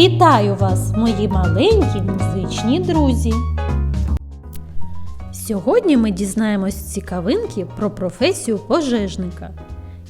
Вітаю вас, мої маленькі музичні друзі! Сьогодні ми дізнаємось цікавинки про професію пожежника.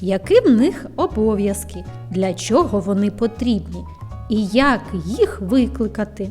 Які в них обов'язки, для чого вони потрібні і як їх викликати.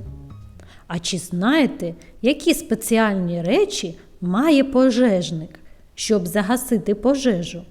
А чи знаєте, які спеціальні речі має пожежник, щоб загасити пожежу?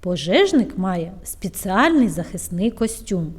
Пожежник має спеціальний захисний костюм,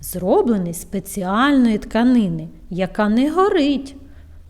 зроблений спеціальної тканини, яка не горить.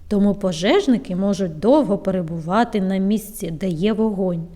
Тому пожежники можуть довго перебувати на місці, де є вогонь.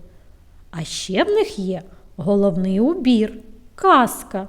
А ще в них є головний убір, каска,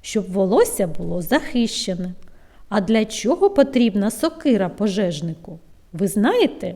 щоб волосся було захищене. А для чого потрібна сокира пожежнику? Ви знаєте?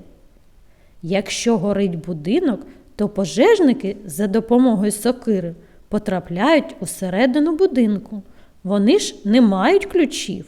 Якщо горить будинок, то пожежники за допомогою сокири потрапляють усередину будинку. Вони ж не мають ключів.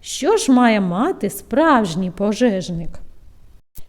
Що ж має мати справжній пожежник?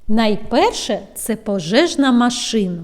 Найперше це пожежна машина.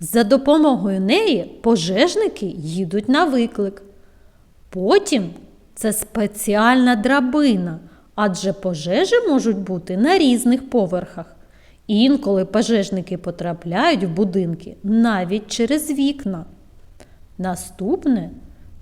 За допомогою неї пожежники їдуть на виклик. Потім це спеціальна драбина, адже пожежі можуть бути на різних поверхах. Інколи пожежники потрапляють в будинки навіть через вікна. Наступне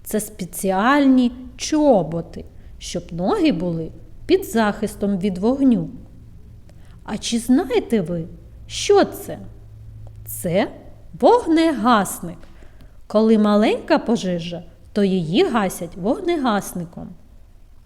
це спеціальні чоботи, щоб ноги були під захистом від вогню. А чи знаєте ви, що це? Це вогнегасник. Коли маленька пожежа, то її гасять вогнегасником.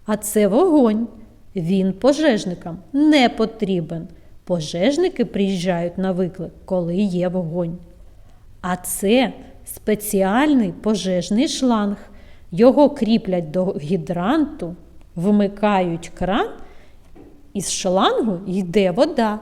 А це вогонь. Він пожежникам не потрібен. Пожежники приїжджають на виклик, коли є вогонь. А це спеціальний пожежний шланг. Його кріплять до гідранту, вмикають кран, із шлангу йде вода.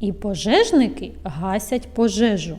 І пожежники гасять пожежу.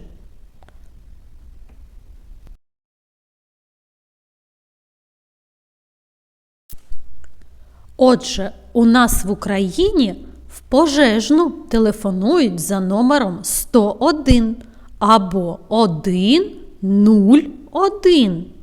Отже, у нас в Україні в пожежну телефонують за номером 101 або 101.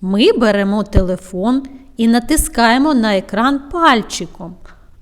Ми беремо телефон і натискаємо на екран пальчиком,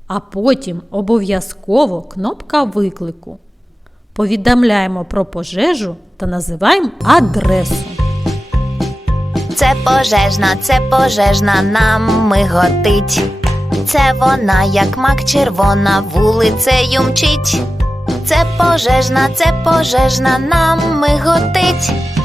а потім обов'язково кнопка виклику. Повідомляємо про пожежу та називаємо адресу. Це пожежна, це пожежна нам миготить. Це вона, як мак червона, вулицею мчить. Це пожежна, це пожежна нам миготить.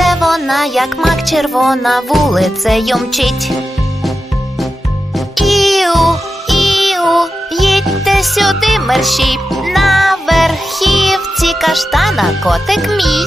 Це вона, як мак червона, вулицею мчить. Іу, іу, їдьте сюди, мерщій, на верхівці каштана котик мій.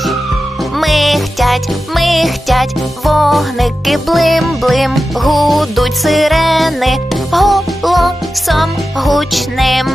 Михтять, михтять, вогники блим-блим, гудуть сирени голосом гучним.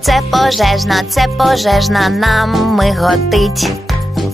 Це пожежна, це пожежна нам миготить.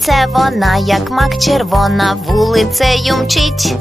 Це вона, як мак червона, вулицею мчить.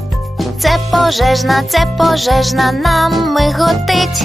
Це пожежна, це пожежна нам миготить.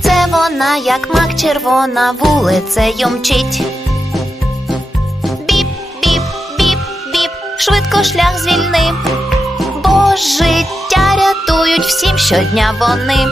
Це вона, як мак червона, вулицею мчить. Біп, біп, біп, біп, швидко шлях звільни. Бо життя рятують всім щодня вони.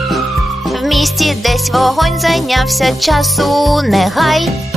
В місті десь вогонь зайнявся часу не гай.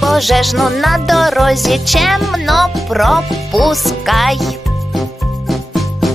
Пожежну на дорозі чемно пропускай.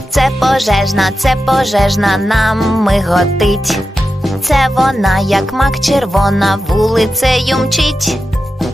Це пожежна, це пожежна нам миготить. Це вона, як мак червона, вулицею мчить.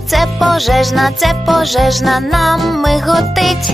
Це пожежна, це пожежна нам миготить.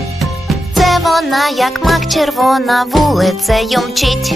Це вона, як мак червона, вулицею мчить.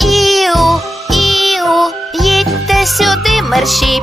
Іу, іу, їдьте сюди, мерщій,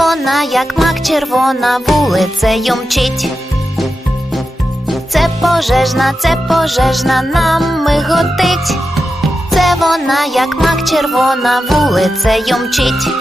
Це вона, як мак червона, вулицею мчить. Це пожежна, це пожежна нам миготить. вона, як мак червона, вулицею мчить.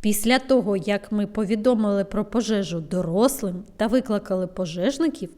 Після того, як ми повідомили про пожежу дорослим та викликали пожежників,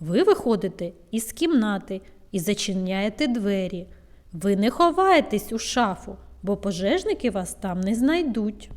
ви виходите із кімнати і зачиняєте двері. Ви не ховаєтесь у шафу, бо пожежники вас там не знайдуть.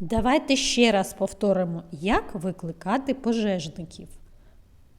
Давайте ще раз повторимо, як викликати пожежників.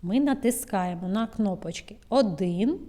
Ми натискаємо на кнопочки 1,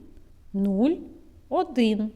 0, 1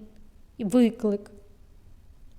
і виклик.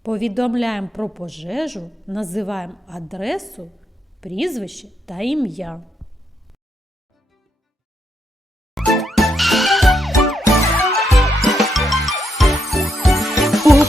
Повідомляємо про пожежу, називаємо адресу, прізвище та ім'я.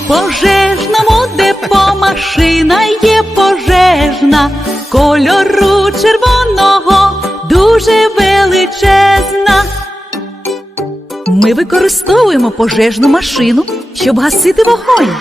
Пожежному депо машина є пожежна, кольору червоного дуже величезна. Ми використовуємо пожежну машину, щоб гасити вогонь.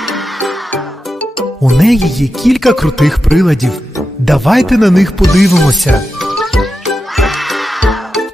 У неї є кілька крутих приладів. Давайте на них подивимося.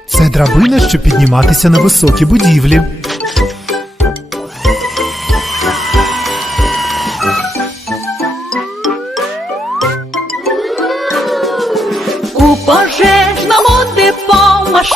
Це драбина, щоб підніматися на високі будівлі.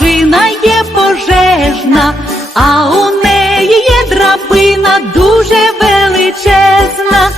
Машина є пожежна, а у неї є драбина дуже величезна.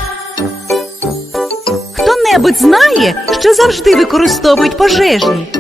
Хто-небудь знає, що завжди використовують пожежні?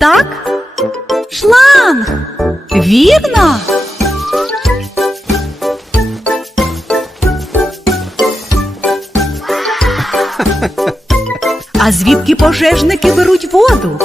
Так? Шланг. Вірно. А звідки пожежники беруть воду?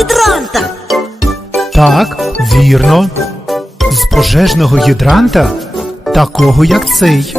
Гідранта. Так, вірно. З пожежного гідранта, такого як цей.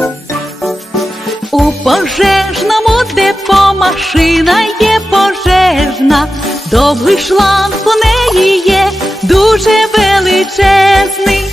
У пожежному депо машина є пожежна, довгий шланг у неї є дуже величезний.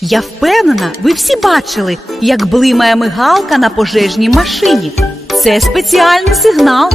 Я впевнена, ви всі бачили, як блимає мигалка на пожежній машині. Це спеціальний сигнал.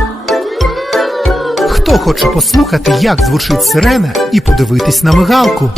Хто хоче послухати, як звучить сирена, і подивитись на мигалку?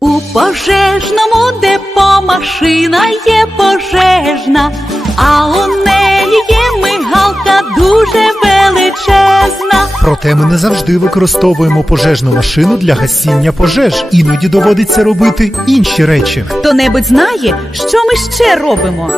У пожежному депо машина є пожежна, а у неї є мигалка дуже величезна. Проте ми не завжди використовуємо пожежну машину для гасіння пожеж. Іноді доводиться робити інші речі. Хто-небудь знає, що ми ще робимо?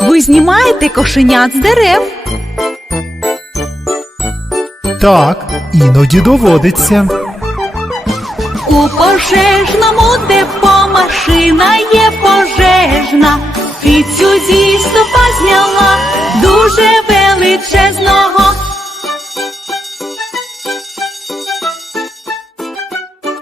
Ви знімаєте кошенят з дерев. Так, іноді доводиться. У пожежному депо машина є пожежна. Кицю зі стопа зняла дуже величезного.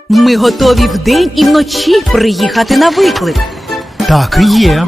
Ми готові вдень і вночі приїхати на виклик. Так і є.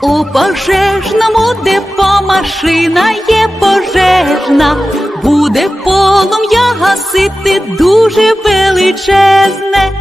У пожежному депо машина є пожежна, буде полум'я гасити дуже величезне.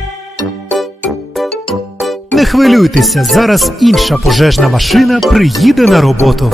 Не хвилюйтеся, зараз інша пожежна машина приїде на роботу.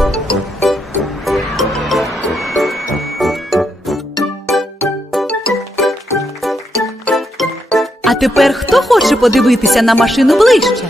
А тепер хто хоче подивитися на машину ближче?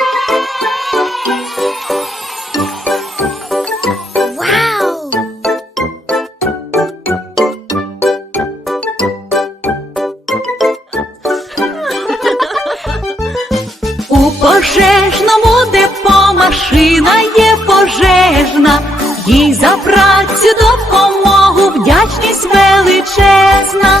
Їй за працю допомогу вдячність величезна.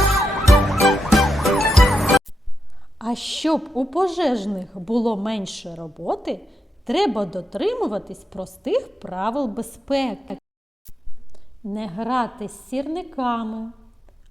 А щоб у пожежних було менше роботи, треба дотримуватись простих правил безпеки. Не грати з сірниками,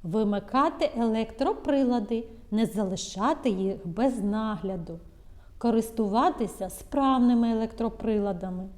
вимикати електроприлади, не залишати їх без нагляду, користуватися справними електроприладами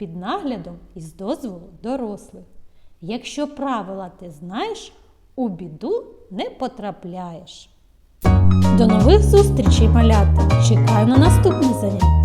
під наглядом і з дозволу дорослих. Якщо правила ти знаєш, у біду не потрапляєш. До нових зустрічей, малята! Чекаю на наступне заняття!